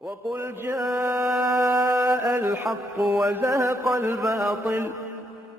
وقل جاء الحق وزهق الباطل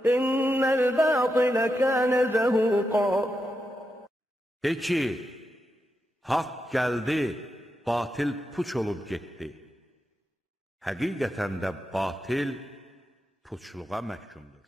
إن الباطل كان زهوقا De ki, haqq gəldi, batil puç olub getdi. Həqiqətən də batil puçluğa məhkumdur.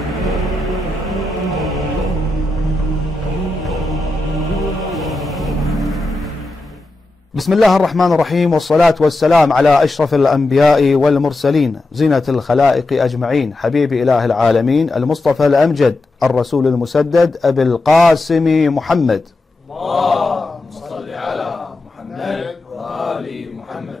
بسم الله الرحمن الرحيم والصلاة والسلام على أشرف الأنبياء والمرسلين زينة الخلائق أجمعين حبيب إله العالمين المصطفى الأمجد الرسول المسدد أبي القاسم محمد. اللهم صل على محمد وآل محمد.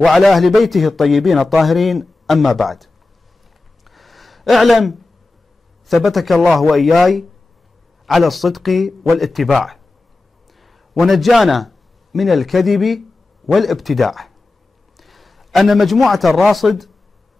وعلى أهل بيته الطيبين الطاهرين أما بعد. اعلم ثبتك الله وإياي على الصدق والاتباع. ونجانا من الكذب والابتداع. أن مجموعة الراصد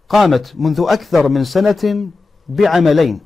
قامت منذ أكثر من سنة بعملين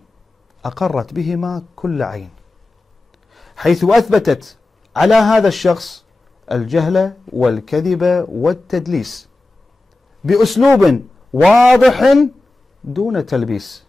أقرت بهما كل عين حيث أثبتت على هذا الشخص الجهل والكذب والتدليس بأسلوب واضح دون تلبيس.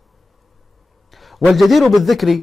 والجدير بالذكر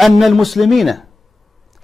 أن المسلمين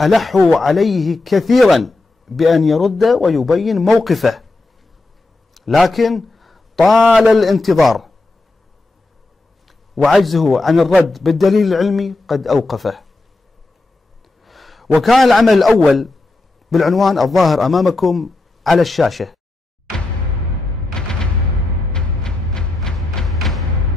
ألحوا عليه كثيرا بأن يرد ويبين موقفه. لكن طال الانتظار وعجزه عن الرد بالدليل العلمي قد أوقفه. وكان العمل الأول بالعنوان الظاهر أمامكم على الشاشة.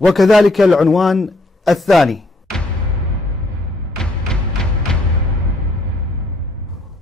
وكذلك العنوان الثاني.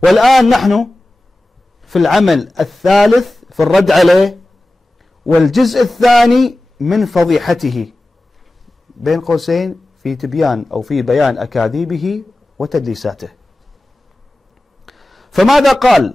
والآن نحن في العمل الثالث في الرد عليه والجزء الثاني من فضيحته. بين قوسين في تبيان أو في بيان أكاذيبه وتدليساته. فماذا قال؟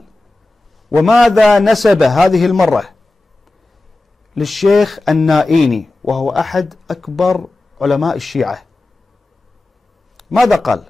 وماذا نسب هذه المرة للشيخ النائيني وهو أحد أكبر علماء الشيعة؟ ماذا قال؟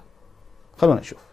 خلونا نشوف.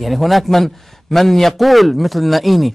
يعني هناك من من يقول مثل نائيني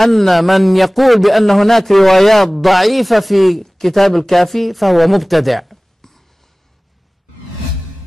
أن من يقول بأن هناك روايات ضعيفة في كتاب الكافي فهو مبتدع.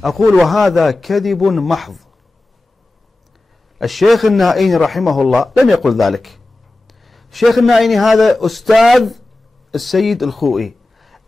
أقول وهذا كذب محض. الشيخ النائيني رحمه الله لم يقل ذلك. الشيخ النائيني هذا أستاذ السيد الخوئي.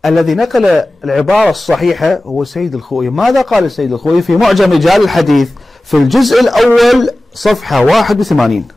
الذي نقل العبارة الصحيحة هو السيد الخوئي ماذا قال السيد الخوئي في معجم رجال الحديث في الجزء الأول صفحة 81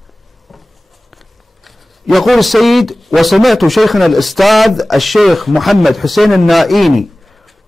يقول السيد وسمعت شيخنا الأستاذ الشيخ محمد حسين النائيني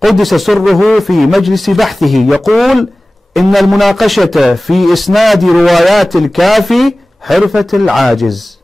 قدس سره في مجلس بحثه يقول إن المناقشة في إسناد روايات الكافي حرفة العاجز.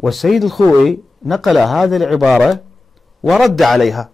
والسيد الخوئي نقل هذه العبارة ورد عليها.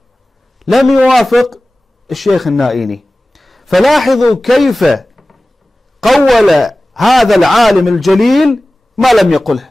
لم يوافق الشيخ النائيني فلاحظوا كيف قول هذا العالم الجليل ما لم يقله.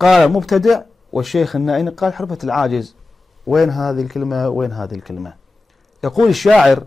قال مبتدع والشيخ النائيني قال حرفة العاجز. وين هذه الكلمة؟ وين هذه الكلمة؟ يقول الشاعر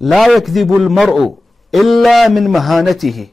لا يكذب المرء إلا من مهانته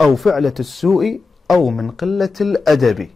أو فعلة السوء أو من قلة الأدب.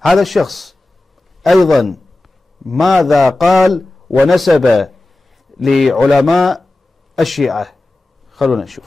هذا الشخص أيضا ماذا قال ونسب لعلماء الشيعة؟ خلونا نشوف.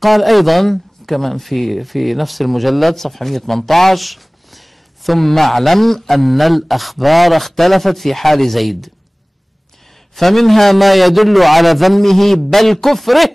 قال أيضا كمان في في نفس المجلد صفحة 118 ثم اعلم أن الأخبار اختلفت في حال زيد فمنها ما يدل على ذمه بل كفره.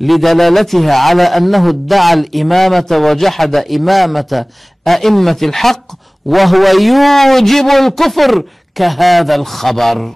لدلالتها على أنه ادعى الإمامة وجحد إمامة أئمة الحق وهو يوجب الكفر كهذا الخبر.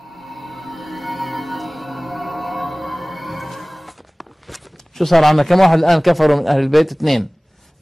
شو صار عندنا؟ كم واحد الآن كفروا من أهل البيت؟ اثنين.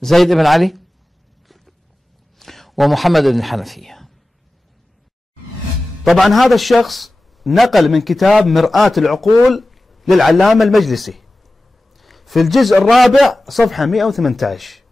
زيد بن علي ومحمد بن الحنفية. طبعا هذا الشخص نقل من كتاب مرآة العقول للعلامة المجلسي. في الجزء الرابع صفحة 118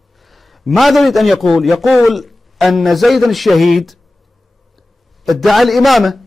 ماذا يريد أن يقول؟ يقول أن زيدا الشهيد ادعى الإمامة.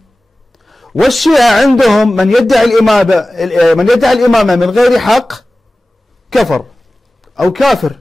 والشيعة عندهم من يدعي الإمامة من يدعي الإمامة من غير حق كفر أو كافر.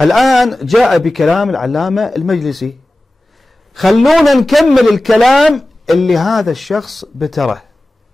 الآن جاء بكلام العلامة المجلسي. خلونا نكمل الكلام اللي هذا الشخص بتره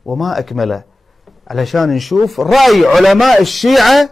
وما أكمله. علشان نشوف رأي علماء الشيعة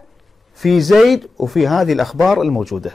في زيد وفي هذه الأخبار الموجودة.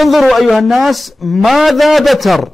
انظروا أيها الناس ماذا بتر.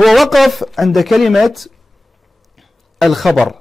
هو وقف عند كلمة الخبر.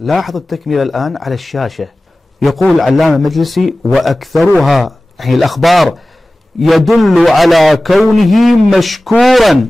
لاحظ التكملة الآن على الشاشة. يقول العلامة المجلسي وأكثرها يعني الأخبار يدل على كونه مشكورا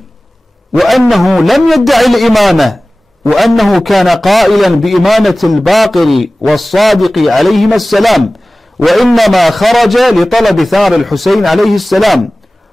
وأنه لم يدعي الإمامة. وأنه كان قائلا بإمامة الباقر والصادق عليهما السلام وإنما خرج لطلب ثار الحسين عليه السلام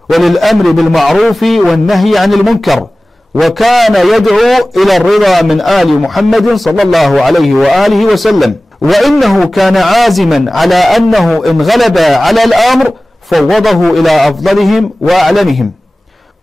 وللأمر بالمعروف والنهي عن المنكر وكان يدعو إلى الرضا من آل محمد صلى الله عليه وآله وسلم. وإنه كان عازما على أنه إن غلب على الأمر فوضه إلى أفضلهم وأعلمهم.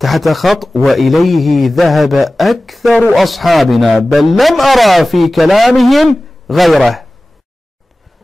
تحت خط وإليه ذهب أكثر أصحابنا بل لم أرى في كلامهم غيره.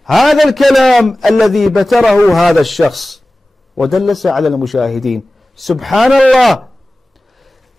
هذا الكلام الذي بتره هذا الشخص ودلس على المشاهدين. سبحان الله!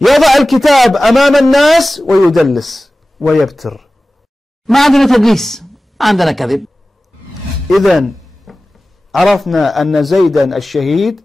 يضع الكتاب أمام الناس ويدلس ويبتر. ما عندنا تدليس عندنا كذب. إذا عرفنا أن زيدا الشهيد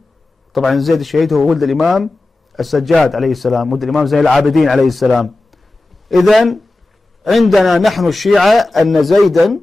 طبعا زيد الشهيد هو ولد الإمام السجاد عليه السلام ولد الإمام زين العابدين عليه السلام. إذا عندنا نحن الشيعة أن زيدا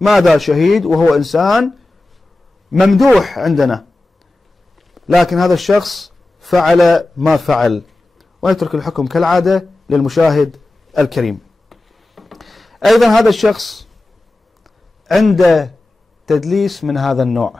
ماذا شهيد وهو إنسان ممدوح عندنا. لكن هذا الشخص فعل ما فعل. ونترك الحكم كالعادة للمشاهد الكريم. أيضا هذا الشخص عنده تدليس من هذا النوع.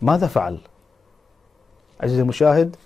ماذا فعل؟ عزيزي المشاهد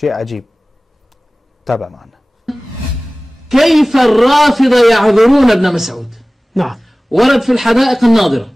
شيء عجيب. تابع معنا. كيف الرافضة يعذرون ابن مسعود؟ نعم. ورد في الحدائق الناظرة.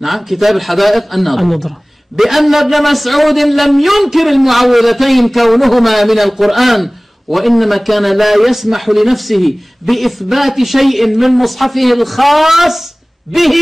نعم كتاب الحدائق الناظرة. النظرة بأن ابن مسعود لم ينكر المعوذتين كونهما من القرآن وإنما كان لا يسمح لنفسه بإثبات شيء من مصحفه الخاص به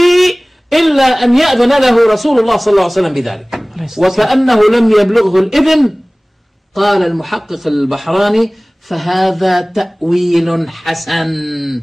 إلا أن يأذن له رسول الله صلى الله عليه وسلم بذلك. وكأنه لم يبلغه الإذن قال المحقق البحراني فهذا تأويل حسن.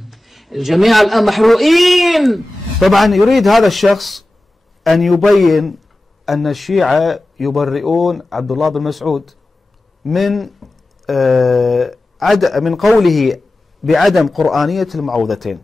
الجميع الآن محروقين. طبعا يريد هذا الشخص أن يبين أن الشيعة يبرئون عبد الله بن مسعود من آه عد من قوله بعدم قرآنية المعوذتين.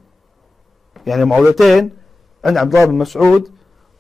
يعني المعوذتين عند عبد الله بن مسعود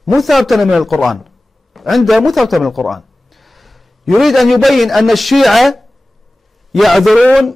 مو ثابتة من القرآن. عنده مو ثابتة من القرآن. يريد أن يبين أن الشيعة يعذرون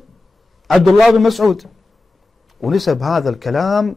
عبد الله بن مسعود. ونسب هذا الكلام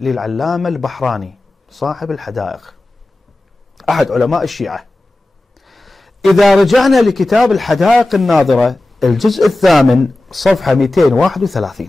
للعلامة البحراني صاحب الحدائق. أحد علماء الشيعة. إذا رجعنا لكتاب الحدائق الناظرة الجزء الثامن صفحة 231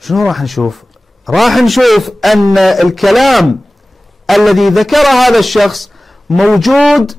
شنو راح نشوف؟ راح نشوف أن الكلام الذي ذكر هذا الشخص موجود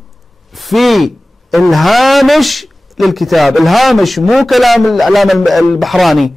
في الهامش للكتاب. الهامش مو كلام العلامة البحراني.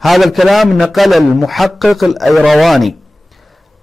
هذا الكلام نقل المحقق الأيرواني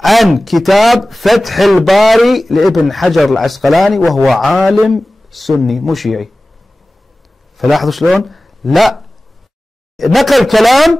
عن كتاب فتح الباري لابن حجر العسقلاني وهو عالم سني مو شيعي. فلاحظوا شلون؟ لا. نقل كلام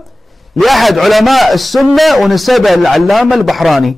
لأحد علماء السنة ونسبه للعلامة البحراني.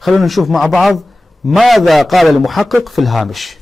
خلونا نشوف مع بعض ماذا قال المحقق في الهامش؟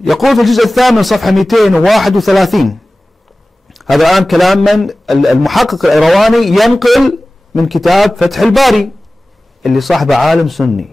يقول في الجزء الثامن صفحة 231 هذا الآن كلام من المحقق الأيرواني ينقل من كتاب فتح الباري اللي صاحبه عالم سني.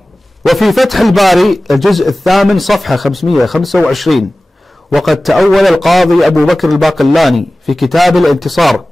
وفي فتح الباري الجزء الثامن صفحة 525 وقد تأول القاضي أبو بكر الباقلاني في كتاب الانتصار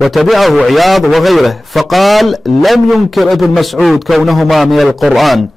وتبعه عياض وغيره فقال لم ينكر ابن مسعود كونهما من القرآن.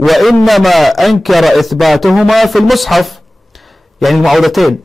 وإنما أنكر إثباتهما في المصحف. يعني المعوذتين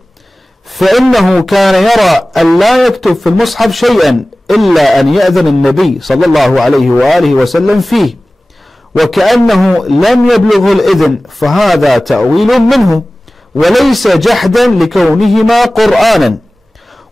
فإنه كان يرى أن لا يكتب في المصحف شيئا إلا أن يأذن النبي صلى الله عليه وآله وسلم فيه. وكأنه لم يبلغه الإذن فهذا تأويل منه وليس جحدا لكونهما قرآنا.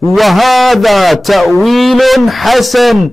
وهذا تأويل حسن.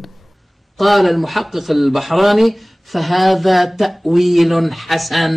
قال المحقق البحراني فهذا تأويل حسن.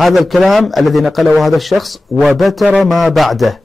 هذا الكلام الذي نقله هذا الشخص وبتر ما بعده.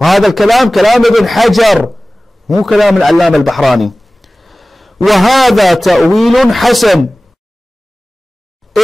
وهذا الكلام كلام ابن حجر مو كلام العلامة البحراني. وهذا تأويل حسن.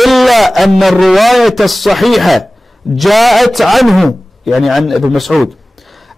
إلا أن الرواية الصحيحة جاءت عنه يعني عن ابن مسعود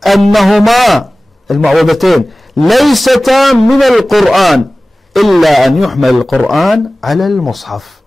أنهما المعوذتين ليستا من القرآن. إلا أن يحمل القرآن على المصحف.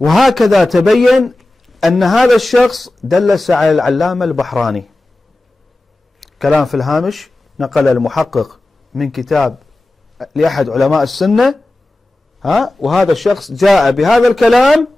وهكذا تبين أن هذا الشخص دلس على العلامة البحراني. كلام في الهامش نقل المحقق من كتاب لأحد علماء السنة ها؟ وهذا الشخص جاء بهذا الكلام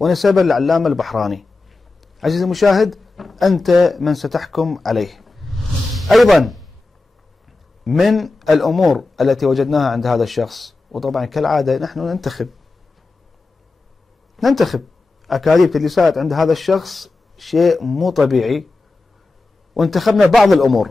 ونسبه للعلامة البحراني. عزيزي المشاهد أنت من ستحكم عليه. أيضا من الأمور التي وجدناها عند هذا الشخص. وطبعا كالعادة نحن ننتخب. ننتخب. أكاذيب اللي صارت عند هذا الشخص شيء مو طبيعي. وانتخبنا بعض الأمور.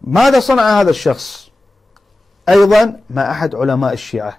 ماذا صنع هذا الشخص؟ أيضا مع أحد علماء الشيعة.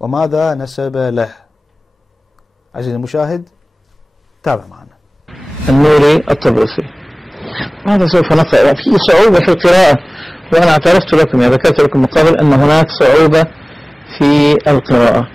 وماذا نسب له؟ عزيزي المشاهد تابع معنا. النوري الطبرسي. هذا سوف نقرأ في صعوبة في القراءة وأنا اعترفت لكم يا ذكرت لكم من قبل أن هناك صعوبة في القراءة.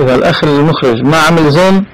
إذا الأخ المخرج ما عمل زوم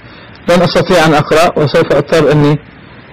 لن أستطيع أن أقرأ وسوف أضطر أني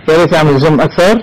يا ريت أعمل زوم أكثر.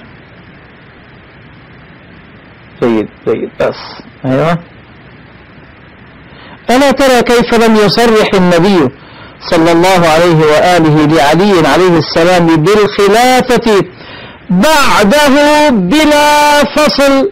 جيد جيد بس. أيوه. ألا ترى كيف لم يصرح النبي صلى الله عليه وآله لعلي عليه السلام بالخلافة بعده بلا فصل.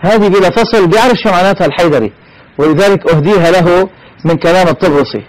هذه بلا فصل بيعرف شو معناتها الحيدري ولذلك أهديها له من كلام الطبرسي.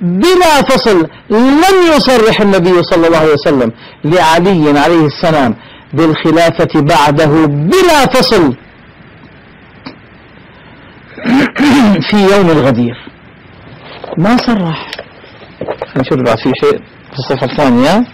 بلا فصل لم يصرح النبي صلى الله عليه وسلم لعلي عليه السلام بالخلافة بعده بلا فصل. في يوم الغدير. ما صرح. نشوف بعد في شيء في الصفحة الثانية.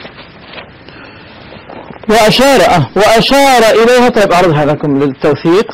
وأشار أه وأشار إليها. طيب أعرضها لكم للتوثيق.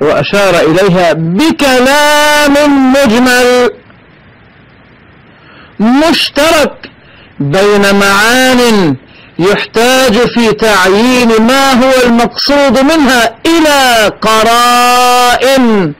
وأشار إليها بكلام مجمل مشترك بين معان يحتاج في تعيين ما هو المقصود منها إلى قرائن.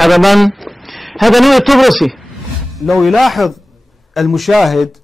هذا من؟ هذا نور الطبرسي لو يلاحظ المشاهد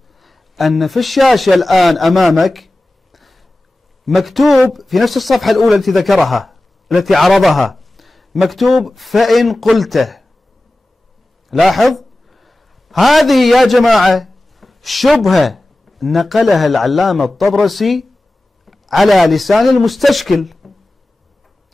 أن في الشاشة الآن أمامك مكتوب في نفس الصفحة الأولى التي ذكرها التي عرضها مكتوب فإن قلته. لاحظ؟ هذه يا جماعة شبهة نقلها العلامة الطبرسي على لسان المستشكل.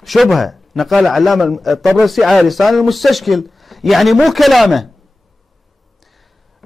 شبهة نقل العلامة الطبرسي على لسان المستشكل يعني مو كلامه.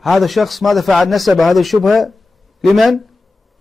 هذا الشخص ماذا فعل؟ نسب هذه الشبهة لمن؟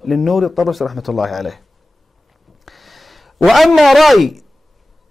للنور الطبرسي رحمة الله عليه. وأما رأي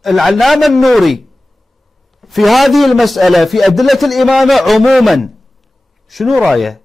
العلامة النوري في هذه المسألة في أدلة الإمامة عموما شنو رأيه؟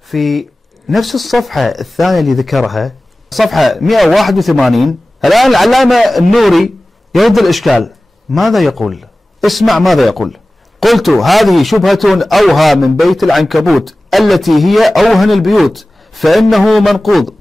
في نفس الصفحة الثانية اللي ذكرها صفحة 181 الآن العلامة النوري يرد الإشكال. ماذا يقول؟ اسمع ماذا يقول. قلت هذه شبهة أوهى من بيت العنكبوت التي هي أوهن البيوت فإنه منقوض.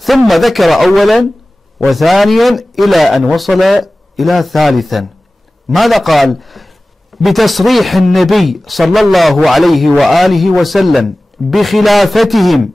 ثم ذكر أولا وثانيا إلى أن وصل إلى ثالثا. ماذا قال؟ بتصريح النبي صلى الله عليه وآله وسلم بخلافتهم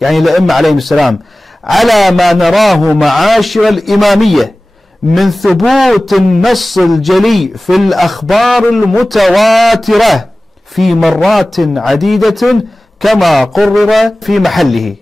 يعني الأئمة عليهم السلام على ما نراه معاشر الإمامية. من ثبوت النص الجلي في الأخبار المتواترة في مرات عديدة كما قرر في محله.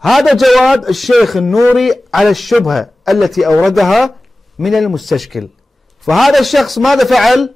هذا جواب الشيخ النوري على الشبهة التي أوردها من المستشكل. فهذا الشخص ماذا فعل؟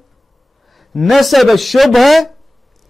نسب الشبهة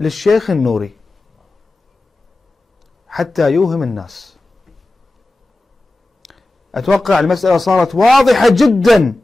للشيخ النوري. حتى يوهم الناس. أتوقع المسألة صارت واضحة جدا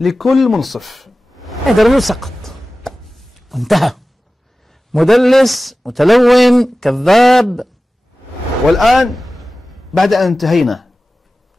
لكل منصف. درجة سقط. انتهى. مدلس متلون كذاب. والآن بعد أن انتهينا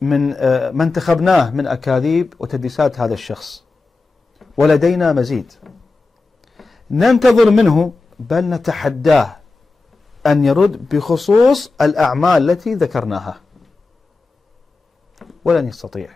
من آه، ما انتخبناه من أكاذيب وتدليسات هذا الشخص ولدينا مزيد. ننتظر منه بل نتحداه أن يرد بخصوص الأعمال التي ذكرناها. ولن يستطيع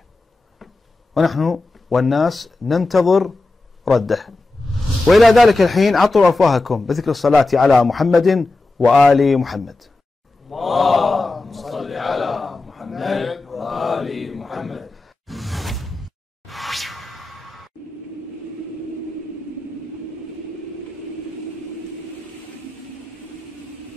ونحن والناس ننتظر رده. وإلى ذلك الحين عطوا أفواهكم بذكر الصلاة على محمد وآل محمد. الله صل على محمد وآل محمد.